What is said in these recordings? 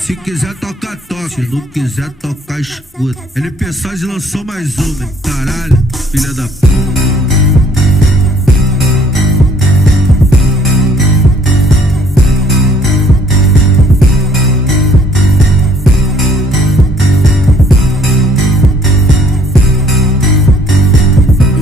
Se quiser toca, toca. Se não quiser tocar, escuta. LP Saz lançou mais hein? caralho, filha da puta.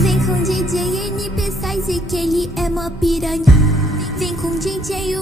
Vem com DJ NP Size que ele é mó piranha. Vem com DJ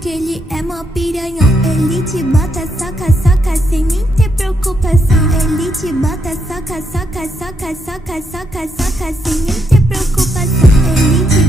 Que ele é mó piranha. Ele te bota, saca, saca, sem nem ter preocupação. Ele te bota, saca, saca, saca, saca, saca, saca, sem nem ter preocupação. Ele te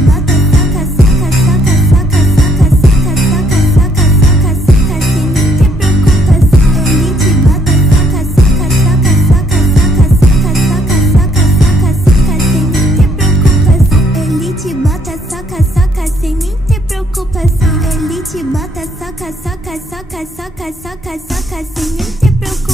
gente bota soca, soca, soca, soca, soca, soca, sem nem te preocupar.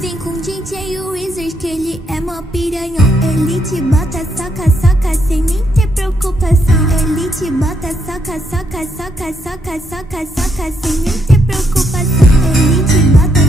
Vem com DJ Wizard que ele é mó piranha. Ele te bota, saca, saca, sem nem ter preocupação. Ele te bota, saca, saca, saca, saca, saca, saca, sem nem ter preocupação. Ele te bota,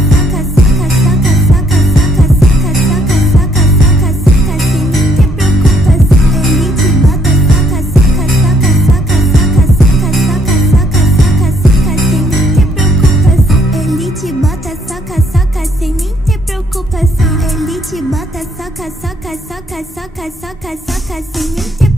te bota, soca, soca, soca, soca, soca, soca, sem nem ter